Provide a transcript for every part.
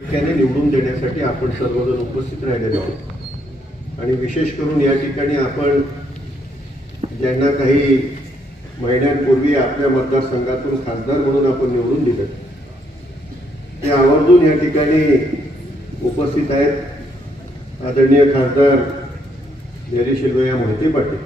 त्याने निवडून देण्यासाठी आपण सर्वजण उपस्थित राहिलेलो आहोत. आणि विशेष करून या ठिकाणी आपण ज्यांना काही महिन्यांपूर्वी आपल्या मतदारसंघातून खासदार म्हणून आपण निवडून दिलं ते आवर्जून या ठिकाणी उपस्थित आहेत आदरणीय खासदार नेरी या मोहिते पाटील.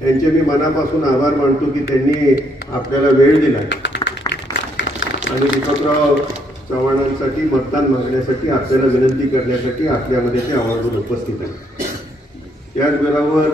यांचे मी मनापासून आभार मानतो की त्यांनी आपल्याला वेळ दिला. आणि दीपकराव चव्हाणांसाठी मतदान मागण्यासाठी आपल्याला विनंती करण्यासाठी आपल्यामध्ये ते आवर्जून उपस्थित आहे त्याचबरोबर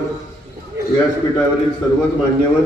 व्यासपीठावरील सर्वच मान्यवर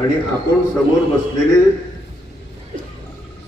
आणि आपण समोर बसलेले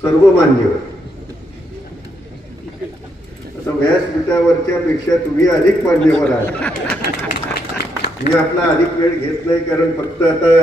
सर्व मान्यवर. आता व्यासपीठावरच्या पेक्षा तुम्ही अधिक मान्यवर आहात. मी आपला अधिक वेळ घेत नाही कारण फक्त आता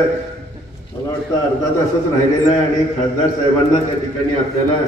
मला वाटतं अर्धा तासच राहिलेला आहे आणि खासदार साहेबांना त्या ठिकाणी आपल्याला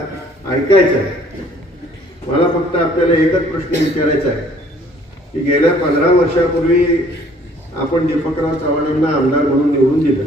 ऐकायचं आहे मला फक्त आपल्याला एकच प्रश्न विचारायचा आहे की गेल्या पंधरा वर्षापूर्वी आपण दीपकराव चव्हाणांना आमदार म्हणून निवडून दिलं.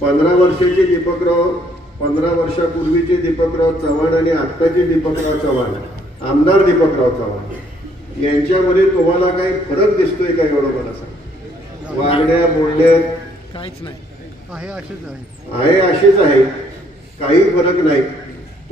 पंधरा वर्षाचे दीपकराव पंधरा वर्षापूर्वीचे दीपकराव चव्हाण आणि आत्ताचे दीपकराव चव्हाण आमदार दीपकराव चव्हाण यांच्यामध्ये तुम्हाला काही फरक दिसतोय का एवढं मला सांग? वागण्या बोलण्यात काहीच नाही. आहे असेच आहे. आहे असेच आहे. काही फरक नाही.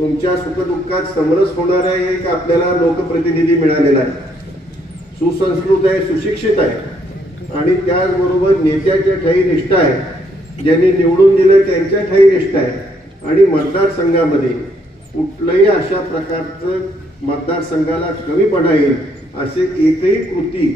तुमच्या सुखदुःखात समरस होणारा एक आपल्याला लोकप्रतिनिधी मिळालेला आहे. सुसंस्कृत आहे सुशिक्षित आहे. आणि त्याचबरोबर नेत्याच्या ठाई निष्ठा आहे. ज्यांनी निवडून दिलं त्यांच्या ठाई निष्ठा आहे. आणि मतदारसंघामध्ये कुठलंही अशा प्रकारचं मतदारसंघाला कमीपणा येईल असे एकही कृती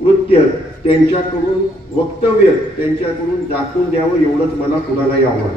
कृत्य त्यांच्याकडून वक्तव्य त्यांच्याकडून दाखवून द्यावं एवढंच मला कुणालाही आव्हान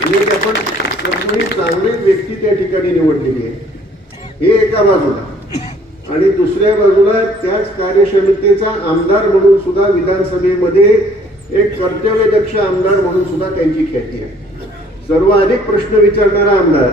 म्हणजे आपण सर्वही चांगली व्यक्ती त्या ठिकाणी निवडलेली आहे. हे एका बाजूला. आणि दुसऱ्या बाजूला त्याच कार्यक्षमतेचा आमदार म्हणून सुद्धा विधानसभेमध्ये एक कर्तव्यदक्ष आमदार म्हणून सुद्धा त्यांची ख्याती आहे. सर्वाधिक प्रश्न विचारणारा आमदार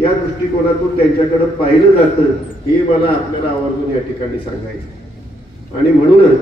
या दृष्टिकोनातून त्यांच्याकडे पाहिलं जातं हे मला आपल्याला आवर्जून या ठिकाणी सांगायचं आणि म्हणूनच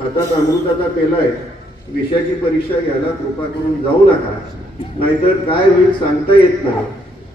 हातात अमृताचा आहे. विषयाची परीक्षा घ्यायला कृपा करून जाऊ नका. नाहीतर काय होईल सांगता येत नाही.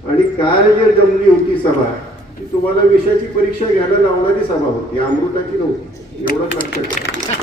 आणि काय जर जमली होती सभा ती तुम्हाला विषयाची परीक्षा घ्यायला लावणारी सभा होती. अमृताची नव्हती. एवढं लक्षात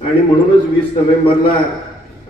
आणि म्हणूनच वीस नोव्हेंबरला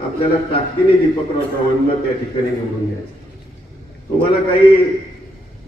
आपल्याला ताकदीने दीपकराव चव्हाणांना त्या ठिकाणी निवडून द्यायचं तुम्हाला काही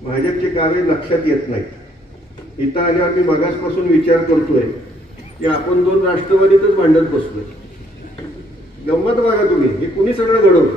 भाजपचे कार्य लक्षात येत नाही इथं आल्यावर मी मगासपासून विचार करतोय. की आपण दोन राष्ट्रवादीतच भांडत बसलोय. गंमत बघा तुम्ही हे कुणी सगळं घडवलं?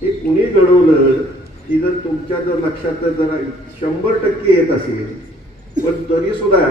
हे कुणी घडवलं की जर तुमच्या जर लक्षात जरा शंभर टक्के येत असेल पण तरी सुद्धा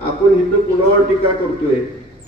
आपण हिंदू कुणावर टीका करतोय?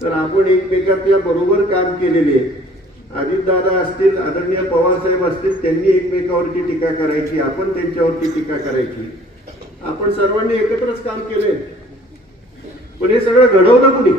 तर आपण एकमेकातल्या बरोबर काम केलेले अजितदादा असतील आदरणीय पवार साहेब असतील त्यांनी एकमेकावरती टीका करायची आपण त्यांच्यावरती टीका करायची. आपण सर्वांनी एकत्रच काम केले पण हे सगळं घडवलं कुणी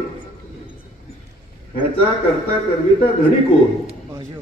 ह्याचा करता करविता धनी कोण?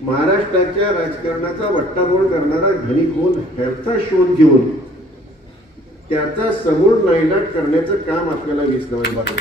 महाराष्ट्राच्या राजकारणाचा वट्टाबोळ करणारा धनी कोण? ह्याचा शोध घेऊन. त्याचा समूळ नायनाट करण्याचं काम आपल्याला वीस नोव्हेंबर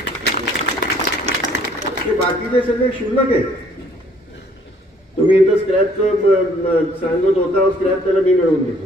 ते बाकीचे सगळे शिल्लक आहेत. तुम्ही इथं स्क्रॅपचं सांगत होता स्क्रॅप त्याला मी मिळवून देतो.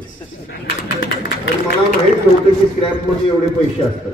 आणि मला माहीत नव्हतं की स्क्रॅपमध्ये एवढे पैसे असतात.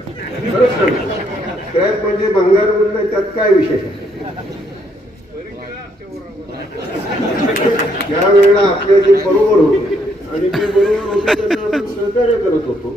स्क्रॅप म्हणजे भंगार म्हणजे त्यात काय विशेष आहे? त्यावेळेला आपल्या जे बरोबर होते आणि जे बरोबर होते त्यांना आपण सहकार्य करत होतो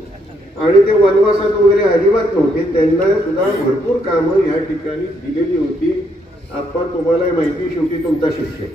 आणि ते वनवासात वगैरे अजिबात नव्हते त्यांना सुद्धा भरपूर कामं या ठिकाणी दिलेली होती. आपण तुम्हाला माहिती शेवटी तुमचा शिष्य.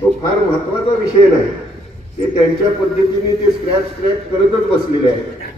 तो फार महत्त्वाचा विषय नाही. ते त्यांच्या पद्धतीने ते स्क्रॅप स्क्रॅप करतच बसलेले आहे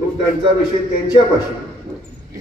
तो त्यांचा विषय त्यांच्यापाशी.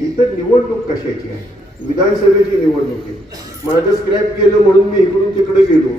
इथं निवडणूक कशाची आहे? विधानसभेची निवडणूक आहे. माझं स्क्रॅप केलं म्हणून मी इकडून तिकडे गेलो.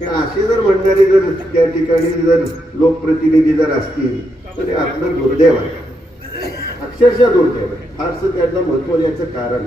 हे असे जर म्हणणारे जर त्या ठिकाणी जर लोकप्रतिनिधी जर असतील तर ते आपलं दुर्दैव आहे. अक्षरशः दुर्दैव आहे. फारसं त्यांना महत्त्व द्यायचं कारण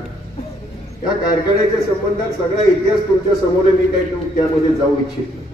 या कारखान्याच्या संबंधात सगळा इतिहास तुमच्यासमोर मी काही त्यामध्ये जाऊ इच्छित नाही.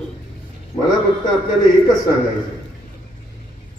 मला फक्त आपल्याला एकच सांगायचं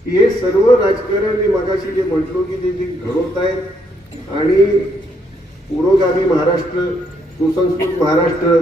की हे सर्व राजकारण मी मगाशी जे म्हटलो की ते जे घडवत आहेत आणि पुरोगामी महाराष्ट्र सुसंस्कृत महाराष्ट्र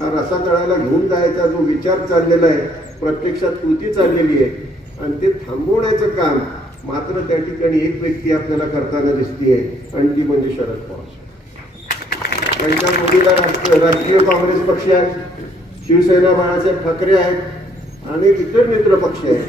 हा रसा तळाला घेऊन जायचा जो विचार चाललेला आहे प्रत्यक्षात कृती चाललेली आहे आणि ते थांबवण्याचं काम मात्र त्या ठिकाणी एक व्यक्ती आपल्याला करताना दिसतीये आणि ती म्हणजे शरद पवार त्यांच्या मुलीला राष्ट्र राष्ट्रीय काँग्रेस पक्ष आहे. शिवसेना बाळासाहेब ठाकरे आहेत. आणि इतर मित्र पक्ष आहेत.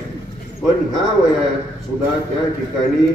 पण ह्या वयात सुद्धा त्या ठिकाणी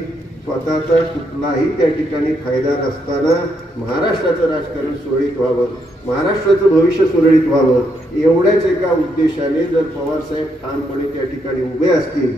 स्वतःचा कुठलाही त्या ठिकाणी फायदा नसताना महाराष्ट्राचं राजकारण सुरळीत व्हावं महाराष्ट्राचं भविष्य सुरळीत व्हावं एवढ्याच एका उद्देशाने जर पवारसाहेब ठामपणे त्या ठिकाणी उभे असतील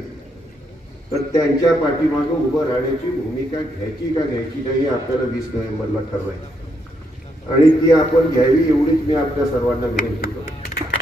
तर त्यांच्या पाठीमागं उभं राहण्याची भूमिका घ्यायची का घ्यायची नाही हे आपल्याला वीस नोव्हेंबरला ठरवायची आणि ती आपण घ्यावी एवढीच मी आपल्या सर्वांना विनंती करतो.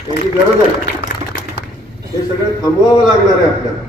त्याची गरज आहे. हे सगळं थांबवावं लागणार आहे आपल्याला.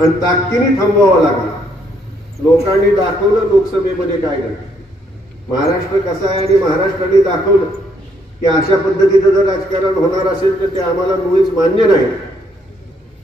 आणि ताकदीने थांबवावं लागणार. लोकांनी दाखवलं लोकसभेमध्ये काय झालं महाराष्ट्र कसा आहे आणि महाराष्ट्राने दाखवलं की अशा पद्धतीचं जर राजकारण होणार असेल तर ते आम्हाला मुळीच मान्य नाही.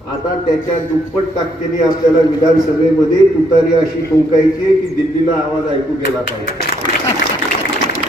आता त्याच्या दुप्पट ताकदीने आपल्याला विधानसभेमध्ये तुतारी अशी टोकायची की दिल्लीला आवाज ऐकू गेला पाहिजे.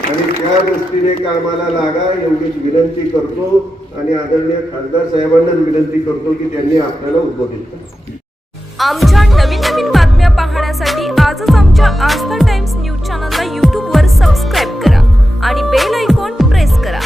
आणि त्या दृष्टीने कामाला लागा एवढीच विनंती करतो. आणि आदरणीय खासदार साहेबांनाच विनंती करतो की त्यांनी आपल्याला उद्बोधित करा. आमच्या नवीन नवीन बातम्या पाहण्यासाठी आजच आमच्या आस्था टाइम्स न्यूज चॅनलला यूट्यूबवर सबस्क्राईब करा आणि बेल ऐकून प्रेस करा.